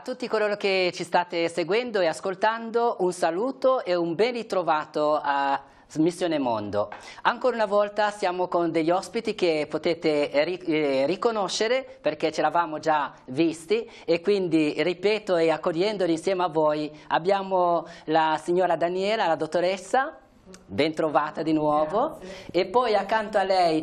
A tutti coloro che ci state seguendo e ascoltando, un saluto e un ben ritrovato a Missione Mondo. Ancora una volta siamo con degli ospiti che potete eh, riconoscere perché ce l'avamo già visti e quindi ripeto e accogliendoli insieme a voi abbiamo la signora Daniela, la dottoressa, ben trovata di nuovo Grazie. e poi accanto a lei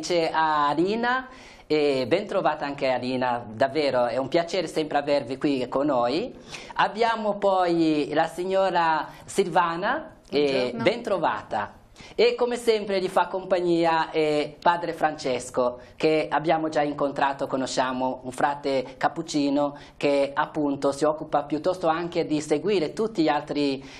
c'è Arina e ben trovata anche Alina, davvero è un piacere sempre avervi qui con noi. Abbiamo poi la signora Silvana, e ben trovata. E come sempre gli fa compagnia eh, padre Francesco che abbiamo già incontrato, conosciamo un frate cappuccino che appunto si occupa piuttosto anche di seguire tutti gli altri,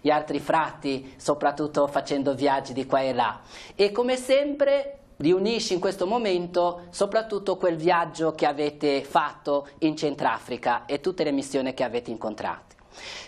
gli altri frati, soprattutto facendo viaggi di qua e là. E come sempre riunisci in questo momento soprattutto quel viaggio che avete fatto in Centrafrica e tutte le missioni che avete incontrato.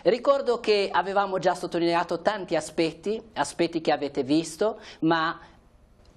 Ricordo che avevamo già sottolineato tanti aspetti, aspetti che avete visto, ma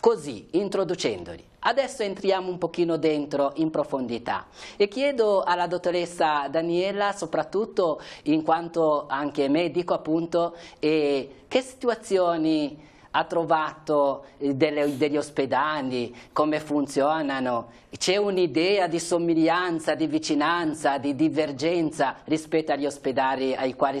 così, introducendoli. Adesso entriamo un pochino dentro in profondità e chiedo alla dottoressa Daniela, soprattutto in quanto anche medico appunto, che situazioni ha trovato eh, delle, degli ospedali, come funzionano, c'è un'idea di somiglianza, di vicinanza, di divergenza rispetto agli ospedali ai quali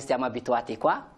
siamo abituati qua?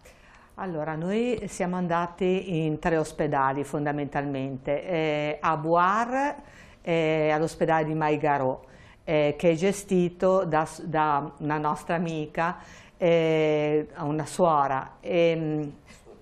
Allora, noi siamo andati in tre ospedali fondamentalmente, eh, a Boar, eh, all'ospedale di Maigaro, eh, che è gestito da, da una nostra amica, eh, una suora, ehm,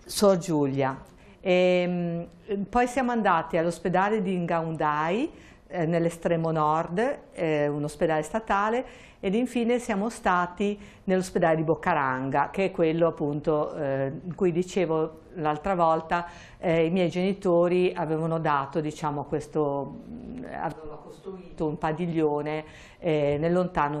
Sor Giulia, e, ehm, poi siamo andati all'ospedale di Ngaundai, eh, nell'estremo nord, eh, un ospedale statale, ed infine siamo stati nell'ospedale di Boccaranga, che è quello appunto eh, in cui dicevo l'altra volta eh, i miei genitori avevano dato, diciamo, questo, avevano costruito un padiglione eh, nel lontano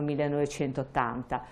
1980.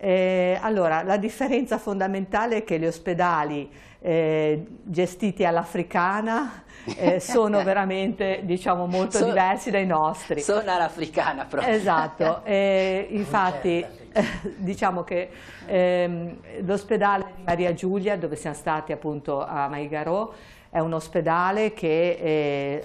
Eh, allora, la differenza fondamentale è che gli ospedali eh, gestiti all'africana eh, sono veramente diciamo, molto so, diversi dai nostri. Sono all'africana proprio. Esatto, eh, infatti diciamo che ehm, l'ospedale di Maria Giulia dove siamo stati appunto a Maigarò è un ospedale che è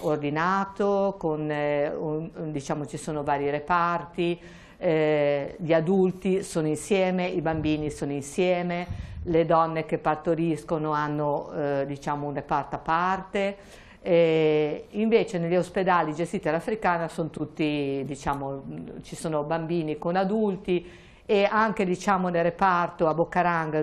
ordinato, con, eh, un, diciamo, ci sono vari reparti, eh, gli adulti sono insieme, i bambini sono insieme, le donne che partoriscono hanno eh, diciamo un reparto a parte, e invece negli ospedali gestiti all'africana sono tutti, diciamo, ci sono bambini con adulti e anche diciamo, nel reparto a Boccaranga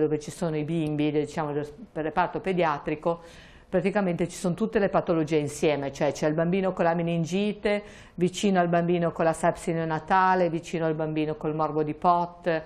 dove ci sono i bimbi, diciamo, del reparto pediatrico, praticamente ci sono tutte le patologie insieme, cioè c'è il bambino con la meningite, vicino al bambino con la sepsi neonatale, vicino al bambino col morbo di Pot,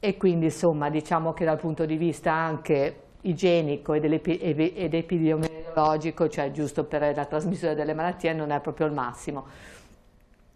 e quindi insomma diciamo che dal punto di vista anche igienico ed, ed epidemiologico, cioè giusto per la trasmissione delle malattie, non è proprio il massimo.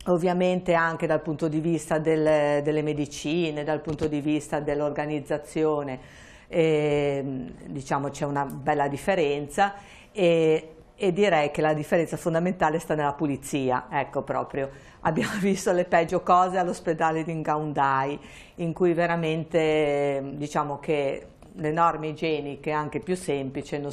Ovviamente anche dal punto di vista del, delle medicine, dal punto di vista dell'organizzazione, eh, diciamo c'è una bella differenza e, e direi che la differenza fondamentale sta nella pulizia, ecco proprio. Abbiamo visto le peggio cose all'ospedale di Ngaundai, in cui veramente diciamo che le norme igieniche, anche più semplici, non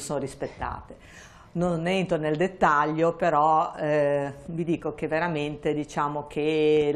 sono rispettate non entro nel dettaglio, però eh, vi dico che veramente diciamo che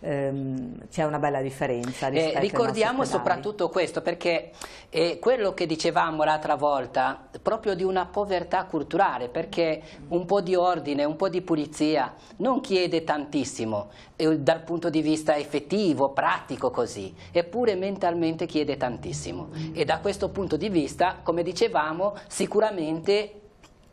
ehm, c'è una bella differenza. Eh, ricordiamo soprattutto questo, perché eh, quello che dicevamo l'altra volta, proprio di una povertà culturale, perché un po' di ordine, un po' di pulizia non chiede tantissimo eh, dal punto di vista effettivo, pratico così, eppure mentalmente chiede tantissimo. E da questo punto di vista, come dicevamo, sicuramente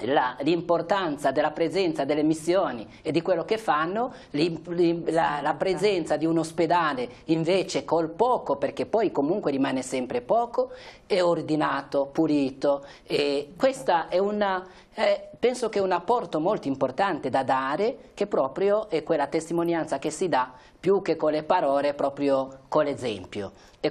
l'importanza della presenza delle missioni e di quello che fanno, la, la, presenza di un ospedale invece col poco, perché poi comunque rimane sempre poco, è ordinato, pulito. E questa è una, eh, penso che è un apporto molto importante da dare che proprio è quella testimonianza che si dà più che con le parole, proprio con l'esempio e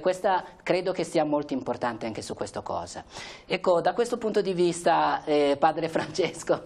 questa credo che sia molto importante anche su questa cosa. Ecco, da questo punto di vista, eh, padre Francesco.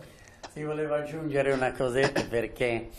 Si voleva aggiungere una cosetta perché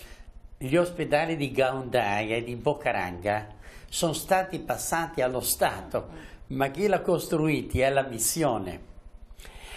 gli ospedali di Gaundai e di Boccaranga sono stati passati allo Stato, ma chi l'ha costruiti è la missione.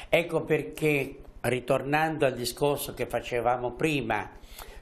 Ecco perché, ritornando al discorso che facevamo prima,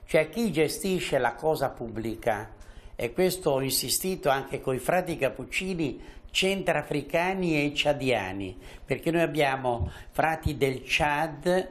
cioè chi gestisce la cosa pubblica, e questo ho insistito anche con i frati cappuccini centrafricani e ciadiani, perché noi abbiamo frati del Chad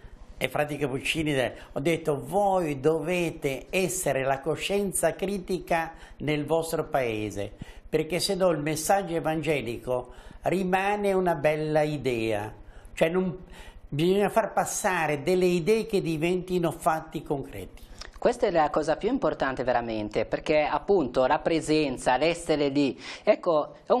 e frati cappuccini, ho detto voi dovete essere la coscienza critica nel vostro paese, perché se no il messaggio evangelico rimane una bella idea, cioè non, bisogna far passare delle idee che diventino fatti concreti. Questa è la cosa più importante veramente, perché appunto la presenza, l'essere lì, ecco, è un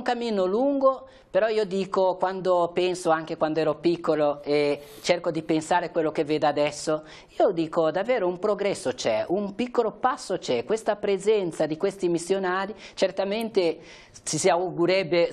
cammino lungo, però io dico, quando penso, anche quando ero piccolo e cerco di pensare quello che vedo adesso, io dico davvero un progresso c'è, un piccolo passo c'è, questa presenza di questi missionari, certamente ci si augurebbe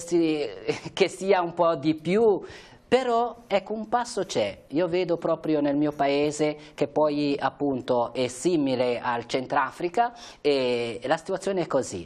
che sia un po' di più, però ecco un passo c'è, io vedo proprio nel mio paese che poi appunto è simile al Centrafrica e la situazione è così.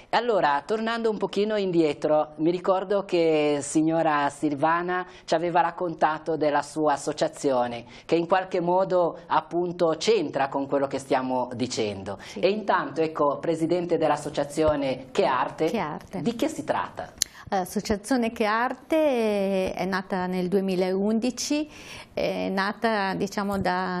Allora, tornando un pochino indietro, mi ricordo che signora Silvana ci aveva raccontato della sua associazione, che in qualche modo appunto c'entra con quello che stiamo dicendo. Sì. E intanto, ecco, presidente dell'associazione Che Arte, che Arte, di che si tratta? L'associazione Che Arte è nata nel 2011, è nata diciamo, da,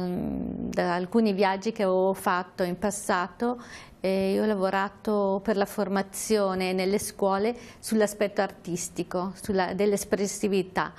da alcuni viaggi che ho fatto in passato io ho lavorato per la formazione nelle scuole sull'aspetto artistico, dell'espressività.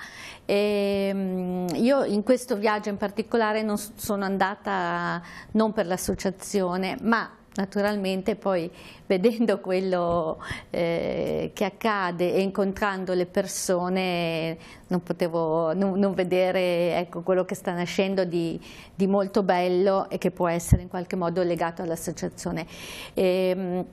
Io in questo viaggio in particolare non sono andata non per l'associazione, ma naturalmente poi vedendo quello eh, che accade e incontrando le persone non potevo non, non vedere ecco, quello che sta nascendo di, di, molto bello e che può essere in qualche modo legato all'associazione.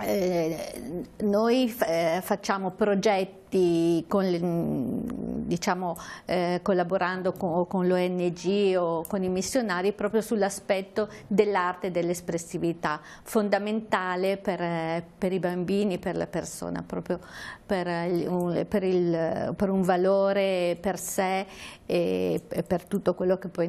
Eh, noi eh, facciamo progetti con, diciamo, eh, collaborando con, con l'ONG o con i missionari proprio sull'aspetto dell'arte e dell'espressività, fondamentale per, per, i bambini, per la persona, proprio per, un, per, il, per un valore per sé e per tutto quello che poi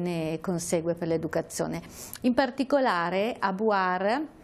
ne consegue per l'educazione. In particolare a Buar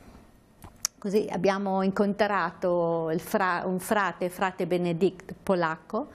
Così abbiamo incontrato fra, un frate, frate Benedict polacco,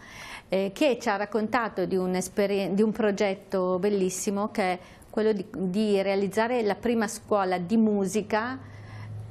eh, che ci ha raccontato di un, di un, progetto bellissimo che è quello di, di realizzare la prima scuola di musica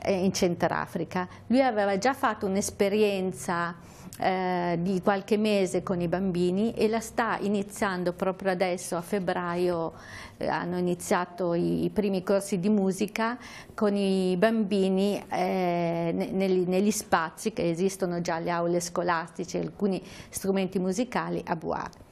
eh, in Centrafrica. Lui aveva già fatto un'esperienza eh, di qualche mese con i bambini e la sta iniziando proprio adesso a febbraio eh, hanno iniziato i, i, primi corsi di musica con i bambini eh, negli, negli, spazi che esistono già le aule scolastiche alcuni strumenti musicali a Bois.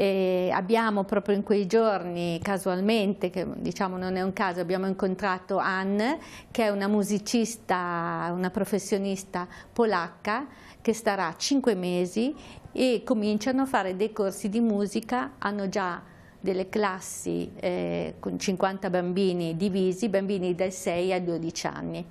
E abbiamo proprio in quei giorni, casualmente, che diciamo non è un caso, abbiamo incontrato Anne, che è una musicista, una professionista polacca, che starà cinque mesi e cominciano a fare dei corsi di musica, hanno già delle classi eh, con 50 bambini divisi, bambini dai 6 ai 12 anni.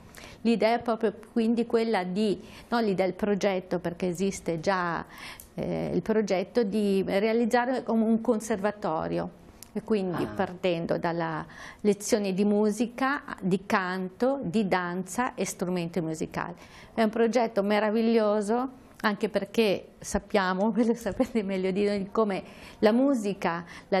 L'idea è proprio quindi quella di, non l'idea del progetto perché esiste già eh, il progetto di realizzare un conservatorio e quindi ah. partendo dalla lezione di musica, di canto, di danza e strumenti musicali. È un progetto meraviglioso anche perché sappiamo, ve lo sapete meglio di noi, come la musica, la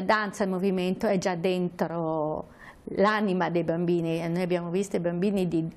danza, il movimento è già dentro l'anima dei bambini. Noi abbiamo visto i bambini di,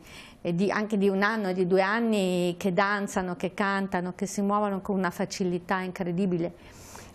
di, anche di un anno, di due anni che danzano, che cantano, che si muovono con una facilità incredibile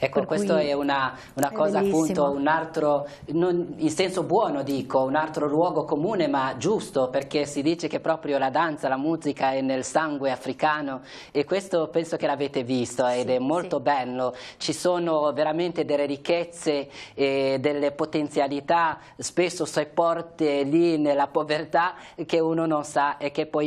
Ecco, questo è una, una cosa bellissimo. appunto, un altro, non, in senso buono dico, un altro luogo comune ma giusto perché si dice che proprio la danza, la musica è nel sangue africano e questo penso che l'avete visto ed sì, è molto sì. bello, ci sono veramente delle ricchezze e delle potenzialità spesso sepolte lì nella povertà che uno non sa e che poi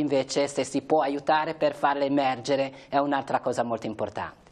invece se si può aiutare per farle emergere è un'altra cosa molto importante.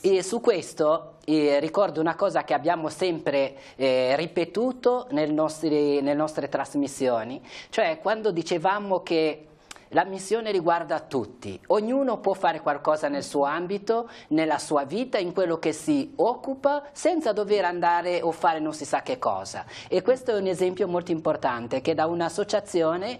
E su questo eh, ricordo una cosa che abbiamo sempre eh, ripetuto nel nostri, nelle nostre trasmissioni, cioè quando dicevamo che la missione riguarda tutti, ognuno può fare qualcosa nel suo ambito, nella sua vita, in quello che si occupa, senza dover andare o fare non si sa che cosa. E questo è un esempio molto importante che da un'associazione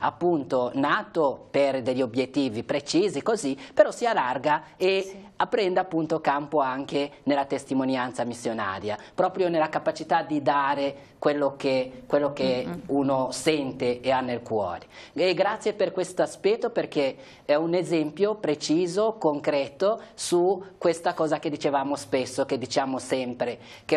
appunto nato per degli obiettivi precisi così, però si allarga e sì. Prende appunto campo anche nella testimonianza missionaria, proprio nella capacità di dare quello che, quello che mm -hmm. uno sente e ha nel cuore. E grazie per questo aspetto perché è un esempio preciso, concreto su questa cosa che dicevamo spesso, che diciamo sempre, che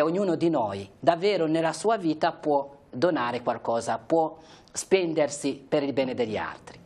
ognuno di noi davvero nella sua vita può donare qualcosa, può spendersi per il bene degli altri.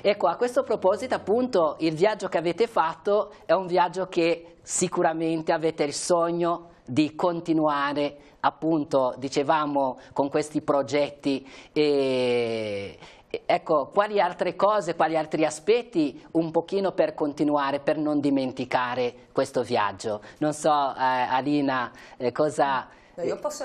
Ecco, a questo proposito appunto il viaggio che avete fatto è un viaggio che sicuramente avete il sogno di continuare appunto, dicevamo, con questi progetti e, Ecco, quali altre cose, quali altri aspetti un pochino per continuare, per non dimenticare questo viaggio? Non so, eh, Alina, eh, cosa... Io posso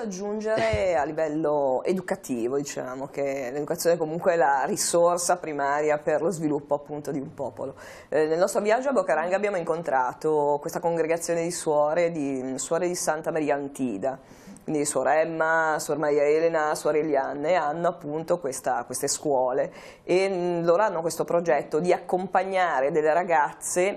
aggiungere a livello educativo, diciamo, che l'educazione comunque è la risorsa primaria per lo sviluppo appunto di un popolo. Eh, nel nostro viaggio a Bocaranga abbiamo incontrato questa congregazione di suore di, suore di Santa Maria Antida quindi Suor Emma, Suor Maria Elena, Suor Elianne hanno appunto questa, queste scuole e mm, loro hanno questo progetto di accompagnare delle ragazze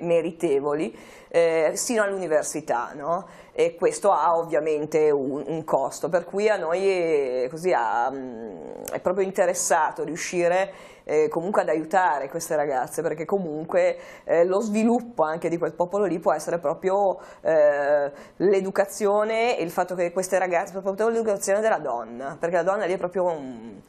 meritevoli eh, sino all'università no? e questo ha ovviamente un, un, costo per cui a noi è, così, ha, mm, è proprio interessato riuscire eh, comunque ad aiutare queste ragazze perché comunque eh, lo sviluppo anche di quel popolo lì può essere proprio eh, l'educazione e il fatto che queste ragazze, proprio l'educazione della donna, perché la donna lì è proprio un,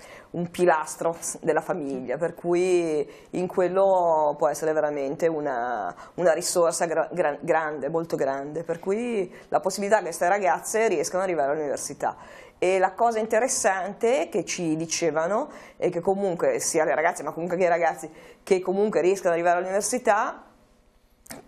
un pilastro della famiglia, per cui in quello può essere veramente una, una risorsa gra, gra, grande, molto grande, per cui la possibilità che queste ragazze riescano ad arrivare all'università. E la cosa interessante che ci dicevano è che comunque sia le ragazze ma comunque anche i ragazzi che comunque riescano ad arrivare all'università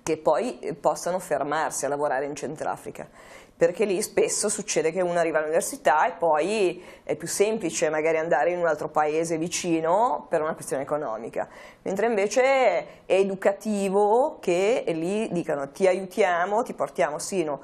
che poi possano fermarsi a lavorare in Centrafrica. Perché lì spesso succede che uno arriva all'università e poi è più semplice magari andare in un altro paese vicino per una questione economica, mentre invece è educativo che lì dicano ti aiutiamo, ti portiamo sino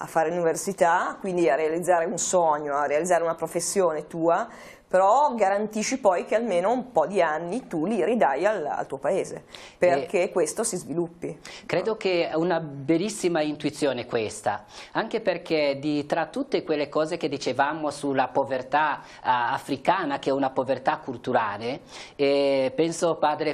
a fare l'università, quindi a realizzare un sogno, a realizzare una professione tua, però garantisci poi che almeno un po' di anni tu li ridai al, al tuo paese, perché e questo si sviluppi. Credo che è una bellissima intuizione questa, anche perché di, tra tutte quelle cose che dicevamo sulla povertà uh, africana, che è una povertà culturale, eh, penso padre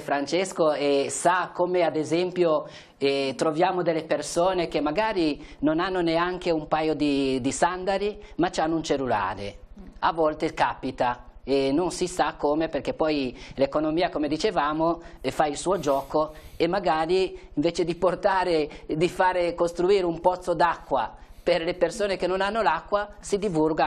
Francesco eh, sa come ad esempio eh, troviamo delle persone che magari non hanno neanche un paio di, di sandali, ma hanno un cellulare a volte capita e non si sa come perché poi l'economia come dicevamo fa il suo gioco e magari invece di portare di fare costruire un pozzo d'acqua per le persone che non hanno l'acqua si divulga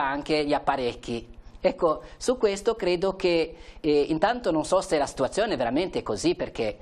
anche gli apparecchi. Ecco su questo credo che eh, intanto non so se la situazione è veramente così perché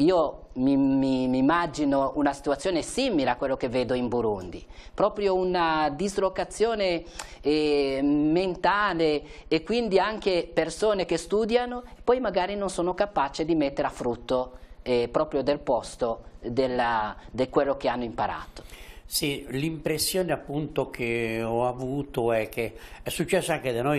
io mi, mi, mi, immagino una situazione simile a quello che vedo in Burundi, proprio una dislocazione eh, mentale e quindi anche persone che studiano poi magari non sono capaci di mettere a frutto eh, proprio del posto di quello che hanno imparato. Sì, l'impressione appunto che ho avuto è che è successo anche da noi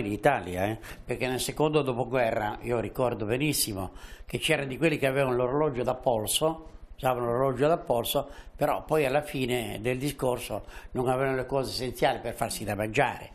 in Italia, eh? perché nel secondo dopoguerra, io ricordo benissimo, che c'erano di quelli che avevano l'orologio da polso, usavano l'orologio da polso, però poi alla fine del discorso non avevano le cose essenziali per farsi da mangiare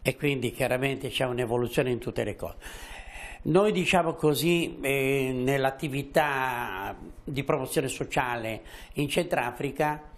e quindi chiaramente c'è un'evoluzione in tutte le cose. Noi diciamo così eh, nell'attività di promozione sociale in Centrafrica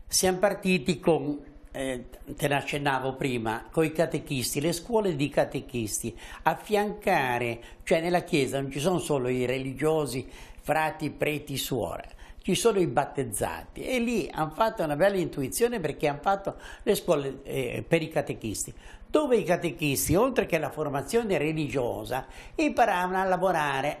siamo partiti con, eh, te ne accennavo prima, con i catechisti, le scuole di catechisti, affiancare, cioè nella Chiesa non ci sono solo i religiosi, frati, preti, suore, ci sono i battezzati e lì hanno fatto una bella intuizione perché hanno fatto le scuole eh, per i catechisti. Dove i catechisti, oltre che la formazione religiosa, imparavano a lavorare,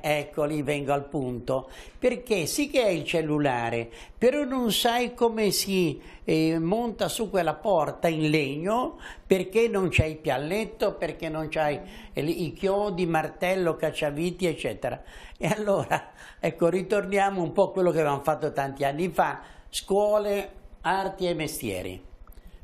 ecco lì vengo al punto, perché sì che è il cellulare, però non sai come si eh, monta su quella porta in legno, perché non c'è il pialletto, perché non c'hai eh, i chiodi, martello, cacciaviti, eccetera. E allora, ecco, ritorniamo un po' a quello che avevamo fatto tanti anni fa, scuole, arti e mestieri,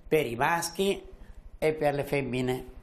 per i maschi e per le femmine.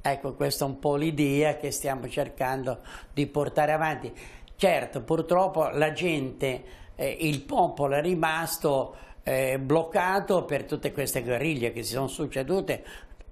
Ecco, questa è un po' l'idea che stiamo cercando di portare avanti. Certo, purtroppo la gente, eh, il popolo è rimasto eh, bloccato per tutte queste guerriglie che si sono succedute,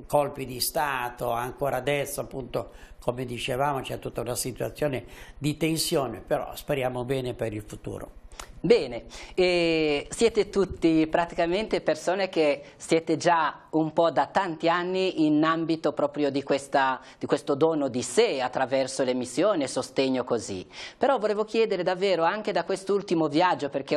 colpi di Stato, ancora adesso appunto, come dicevamo, c'è tutta una situazione di tensione, però speriamo bene per il futuro. Bene, e siete tutti praticamente persone che siete già un po' da tanti anni in ambito proprio di, questa, di questo dono di sé attraverso le missioni e sostegno così. Però volevo chiedere davvero anche da quest'ultimo viaggio, perché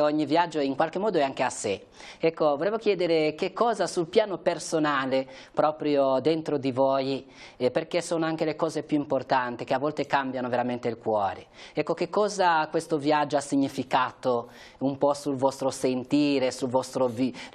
ogni viaggio in qualche modo è anche a sé. Ecco, volevo chiedere che cosa sul piano personale proprio dentro di voi, eh, perché sono anche le cose più importanti che a volte cambiano veramente il cuore. Ecco, che cosa questo viaggio ha significato un po' sul vostro sentire, sulla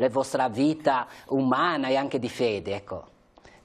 vostra vita umana e anche di fede. Ecco.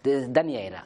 Daniela.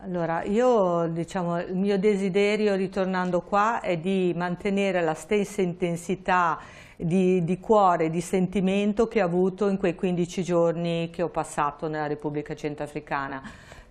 Allora, io diciamo, il mio desiderio ritornando qua è di mantenere la stessa intensità di, di, cuore, di sentimento che ho avuto in quei 15 giorni che ho passato nella Repubblica Centrafricana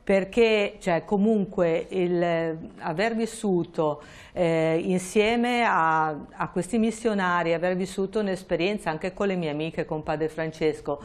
perché cioè, comunque il, aver vissuto eh, insieme a, a, questi missionari, aver vissuto un'esperienza anche con le mie amiche, con Padre Francesco,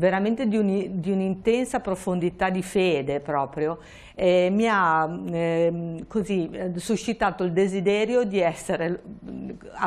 veramente di, un'intensa profondità di fede proprio, eh, mi ha eh, così, suscitato il desiderio di essere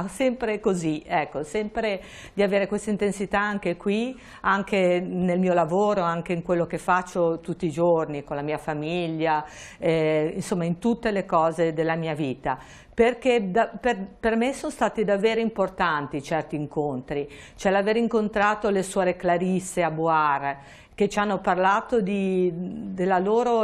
sempre così, ecco, sempre di avere questa intensità anche qui, anche nel mio lavoro, anche in quello che faccio tutti i giorni con la mia famiglia, eh, insomma in tutte le cose della mia vita perché da, per, per, me sono stati davvero importanti certi incontri, cioè l'aver incontrato le suore Clarisse a Boare, che ci hanno parlato di, della loro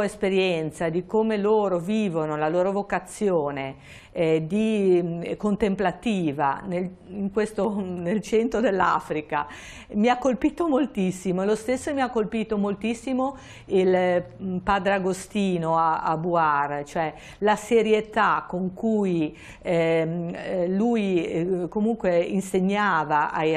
esperienza, di come loro vivono la loro vocazione eh, di, eh, contemplativa nel, questo, nel centro dell'Africa. Mi ha colpito moltissimo, lo stesso mi ha colpito moltissimo il mm, padre Agostino a, a Buar, cioè la serietà con cui ehm, eh, lui eh, comunque insegnava ai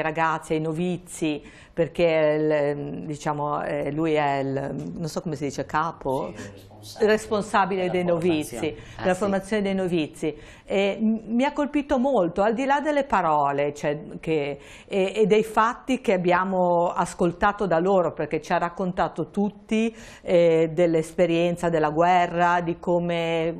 ragazzi, ai novizi, perché il, diciamo, eh, lui è il, non so come si dice, capo? Sì, responsabile dei novizi, ah, della formazione dei novizi. E mi ha colpito molto, al di là delle parole cioè, che, e, e, dei fatti che abbiamo ascoltato da loro, perché ci ha raccontato tutti eh, dell'esperienza della guerra, di come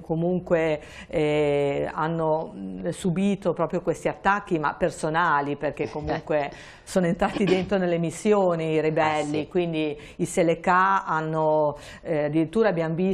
comunque eh, hanno subito proprio questi attacchi, ma personali, perché comunque sono entrati dentro nelle missioni i ribelli, ah, sì. quindi i Seleka hanno, eh, addirittura abbiamo visto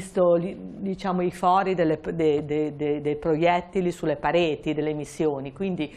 diciamo, i fori delle, de, de, de, dei proiettili sulle pareti delle missioni, quindi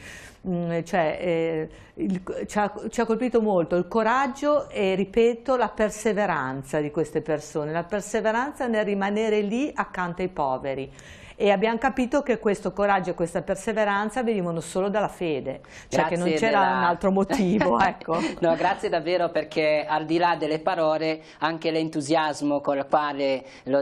mm, cioè, eh, il, ci, ha, ci, ha, colpito molto il coraggio e, ripeto, la perseveranza di queste persone, la perseveranza nel rimanere lì accanto ai poveri e abbiamo capito che questo coraggio e questa perseveranza venivano solo dalla fede, cioè grazie che non c'era della... un altro motivo. ecco. no, grazie davvero perché al di là delle parole anche l'entusiasmo con il quale lo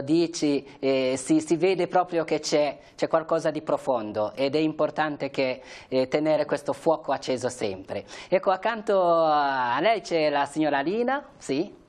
dici eh, si, si, vede proprio che c'è, qualcosa di profondo ed è importante che, eh, tenere questo fuoco acceso sempre. Ecco, accanto a lei c'è la signora Lina, sì?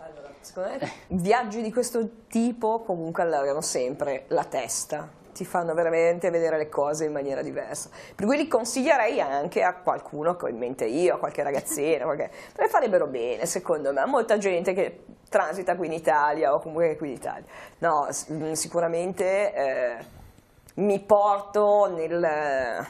Secondo me viaggi di questo tipo comunque allargano sempre la testa, ti fanno veramente vedere le cose in maniera diversa. Per cui li consiglierei anche a qualcuno che ho in mente io, a qualche ragazzina, qualche... perché farebbero bene secondo me, a molta gente che transita qui in Italia o comunque qui in Italia. No, sicuramente eh, mi porto nel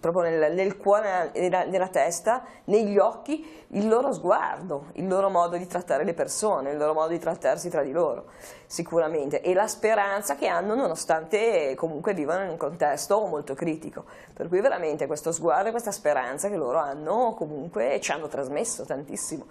proprio nel, nel cuore, nella, nella, testa, negli occhi, il loro sguardo, il loro modo di trattare le persone, il loro modo di trattarsi tra di loro, sicuramente, e la speranza che hanno nonostante comunque vivano in un contesto molto critico. Per cui veramente questo sguardo e questa speranza che loro hanno comunque ci hanno trasmesso tantissimo.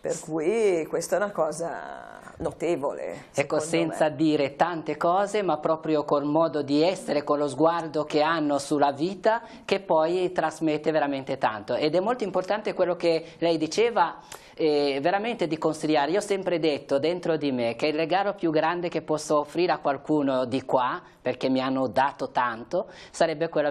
Per cui questa è una cosa notevole. Ecco, senza me. dire tante cose, ma proprio col modo di essere, con lo sguardo che hanno sulla vita, che poi trasmette veramente tanto. Ed è molto importante quello che lei diceva, eh, veramente di consigliare. Io ho sempre detto dentro di me che il regalo più grande che posso offrire a qualcuno di qua, perché mi hanno dato tanto, sarebbe quello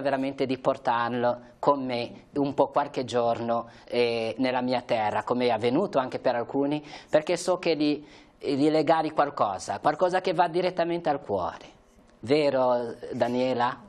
veramente di portarlo con me un po' qualche giorno eh, nella mia terra, come è avvenuto anche per alcuni, perché so che di, di legare qualcosa, qualcosa che va direttamente al cuore. Vero Daniela?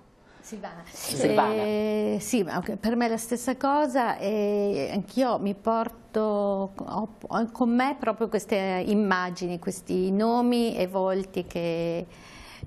Silvana. Silvana. Eh, sì, per me è la stessa cosa e anch'io mi porto ho, ho con me proprio queste immagini, questi nomi e volti che,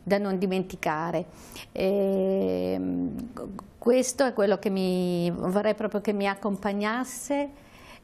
da non dimenticare. E, questo è quello che mi, vorrei proprio che mi accompagnasse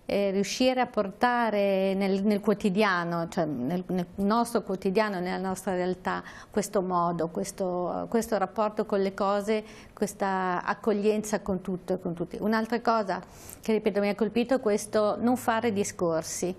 eh, riuscire a portare nel, nel quotidiano, cioè nel, nel, nostro quotidiano, nella nostra realtà, questo modo, questo, questo rapporto con le cose, questa accoglienza con tutto e con tutti. Un'altra cosa che ripeto mi ha colpito è questo non fare discorsi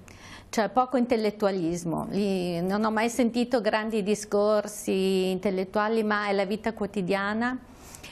cioè poco intellettualismo, non ho mai sentito grandi discorsi intellettuali, ma è la vita quotidiana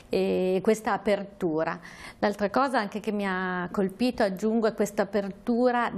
e questa apertura. L'altra cosa anche che mi ha colpito, aggiungo, è questa apertura.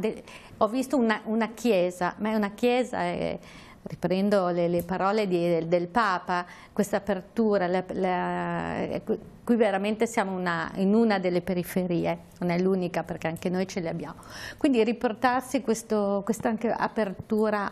Ho visto una, una, chiesa, ma è una chiesa, è, riprendo le, le parole di, del, del, Papa, questa apertura, la, la, qui veramente siamo una, in una delle periferie, non è l'unica perché anche noi ce le abbiamo. Quindi riportarsi questo, questa apertura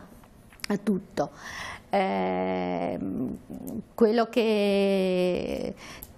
a tutto. Eh, quello che,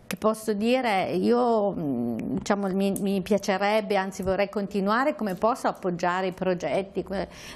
che posso dire, io diciamo, mi, mi, piacerebbe, anzi vorrei continuare, come posso appoggiare i progetti,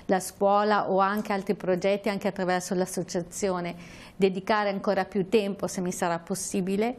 la scuola o anche altri progetti anche attraverso l'associazione, dedicare ancora più tempo se mi sarà possibile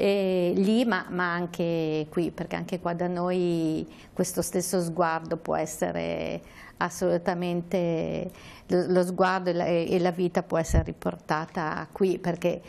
eh, lì ma, ma, anche qui, perché anche qua da noi questo stesso sguardo può essere assolutamente, lo, lo sguardo e la, e la vita può essere riportata qui, perché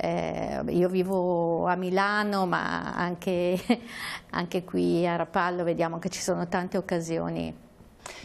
eh, io vivo a Milano, ma anche, anche qui a Rapallo vediamo che ci sono tante occasioni.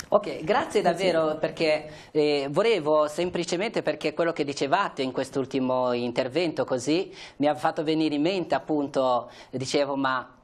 Ok, grazie davvero perché eh, volevo semplicemente perché quello che dicevate in quest'ultimo intervento così mi ha fatto venire in mente appunto, dicevo ma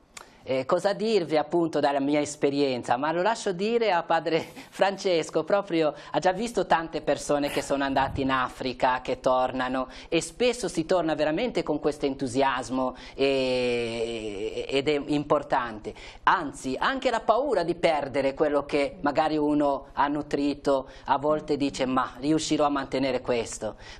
eh, cosa dirvi appunto dalla mia esperienza, ma lo lascio dire a padre Francesco, proprio ha già visto tante persone che sono andate in Africa, che tornano e spesso si torna veramente con questo entusiasmo e, ed è importante, anzi anche la paura di perdere quello che magari uno ha nutrito, a volte dice ma riuscirò a mantenere questo.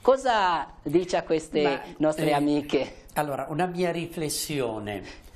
Cosa dice a queste ma, nostre eh, amiche? Allora, una mia riflessione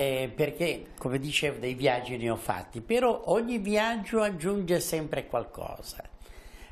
eh, perché come dicevo dei viaggi ne ho fatti, però ogni viaggio aggiunge sempre qualcosa.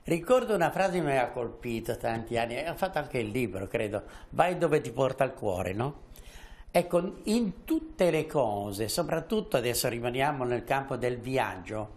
Ricordo una frase che mi ha colpito tanti anni, ho fatto anche il libro, credo, vai dove ti porta il cuore, no? Ecco, in tutte le cose, soprattutto adesso rimaniamo nel campo del viaggio,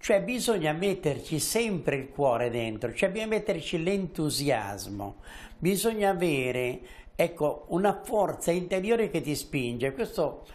cioè bisogna metterci sempre il cuore dentro, cioè bisogna metterci l'entusiasmo, bisogna avere ecco, una forza interiore che ti spinge. Questo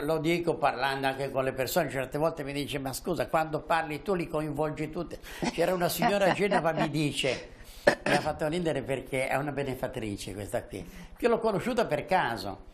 lo dico parlando anche con le persone, certe volte mi dice ma scusa quando parli tu li coinvolgi tutti. C'era una signora a Genova mi dice, mi ha fatto ridere perché è una benefattrice questa qui, che l'ho conosciuta per caso,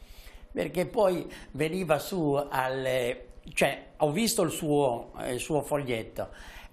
perché poi veniva su al... cioè ho visto il suo, il suo foglietto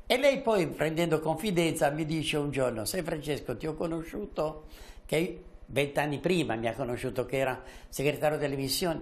e lei poi prendendo confidenza mi dice un giorno, sai Francesco ti ho conosciuto che vent'anni prima mi ha conosciuto che era segretario delle missioni,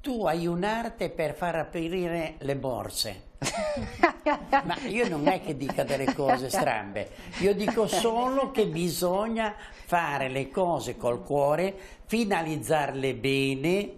tu hai un'arte per far aprire le borse. Ma io non è che dica delle cose strambe, io dico solo che bisogna fare le cose col cuore, finalizzarle bene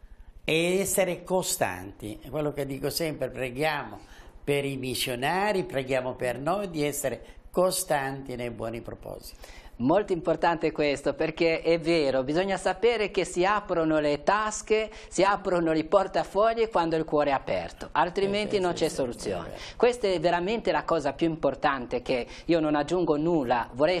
e essere costanti. È quello che dico sempre, preghiamo per i missionari, preghiamo per noi di essere costanti nei buoni propositi. Molto importante questo perché è vero, bisogna sapere che si aprono le tasche, si aprono i portafogli quando il cuore è aperto, altrimenti eh, non c'è soluzione. Questa è veramente la cosa più importante che io non aggiungo nulla, vorrei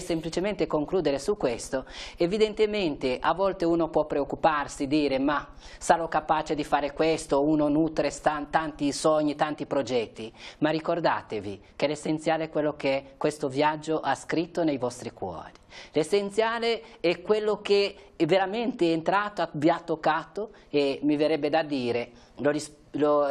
semplicemente concludere su questo. Evidentemente a volte uno può preoccuparsi, dire ma sarò capace di fare questo, uno nutre tanti sogni, tanti progetti, ma ricordatevi che l'essenziale è quello che questo viaggio ha scritto nei vostri cuori. L'essenziale è quello che è veramente entrato, vi ha toccato e mi verrebbe da dire, lo, lo,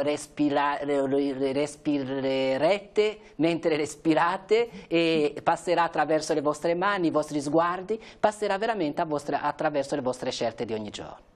respira, lo respirerete mentre respirate e passerà attraverso le vostre mani, i vostri sguardi, passerà veramente vostre, attraverso le vostre scelte di ogni giorno.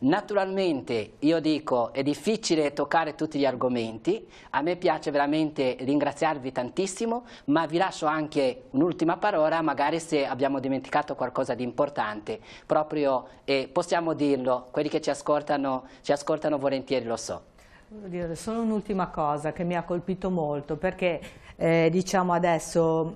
Naturalmente io dico è difficile toccare tutti gli argomenti, a me piace veramente ringraziarvi tantissimo, ma vi lascio anche un'ultima parola, magari se abbiamo dimenticato qualcosa di importante, proprio eh, possiamo dirlo, quelli che ci ascoltano, ci ascoltano volentieri lo so. Voglio dire solo un'ultima cosa che mi ha colpito molto perché eh, diciamo adesso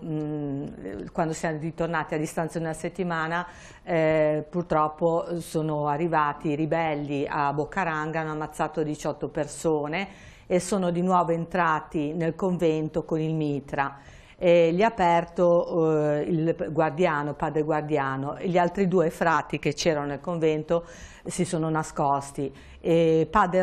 mh, quando siamo ritornati a distanza di una settimana eh, purtroppo sono arrivati i ribelli a Boccaranga, hanno ammazzato 18 persone e sono di nuovo entrati nel convento con il mitra e gli ha aperto eh, il guardiano, padre guardiano gli altri due frati che c'erano nel convento si sono nascosti e padre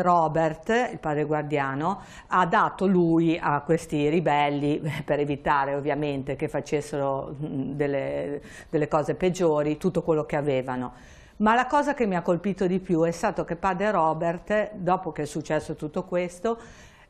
Robert, il padre guardiano, ha dato lui a questi ribelli, per evitare ovviamente che facessero delle, delle cose peggiori, tutto quello che avevano. Ma la cosa che mi ha colpito di più è stato che padre Robert, dopo che è successo tutto questo,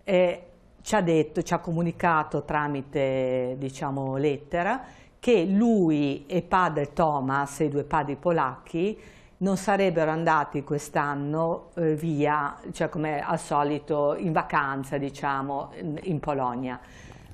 eh, ci ha detto, ci ha comunicato tramite diciamo, lettera che lui e padre Thomas, i due padri polacchi, non sarebbero andati quest'anno eh, via, cioè come al solito in vacanza diciamo in, in Polonia.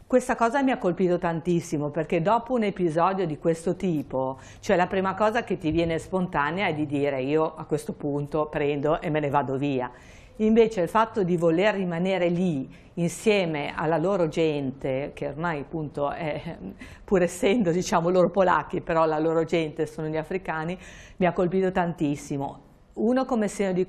Questa cosa mi ha colpito tantissimo perché dopo un episodio di questo tipo, cioè la prima cosa che ti viene spontanea è di dire io a questo punto prendo e me ne vado via. Invece il fatto di voler rimanere lì insieme alla loro gente, che ormai appunto è, pur essendo diciamo loro polacchi, però la loro gente sono gli africani, mi ha colpito tantissimo. Uno come segno di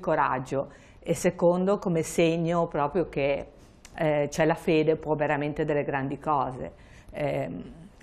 coraggio e secondo come segno proprio che eh, c'è la fede può veramente delle grandi cose. Eh,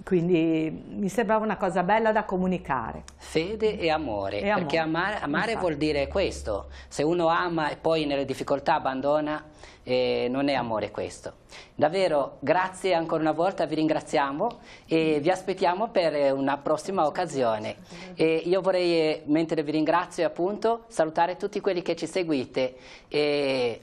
quindi mi sembrava una cosa bella da comunicare. Fede e amore, e perché amare, amare vuol dire questo, se uno ama e poi nelle difficoltà abbandona, eh, non è amore questo. Davvero, grazie ancora una volta, vi ringraziamo e vi aspettiamo per una prossima occasione. E io vorrei, eh, mentre vi ringrazio appunto, salutare tutti quelli che ci seguite. E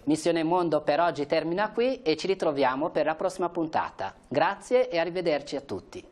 Missione Mondo per oggi termina qui e ci ritroviamo per la prossima puntata. Grazie e arrivederci a tutti.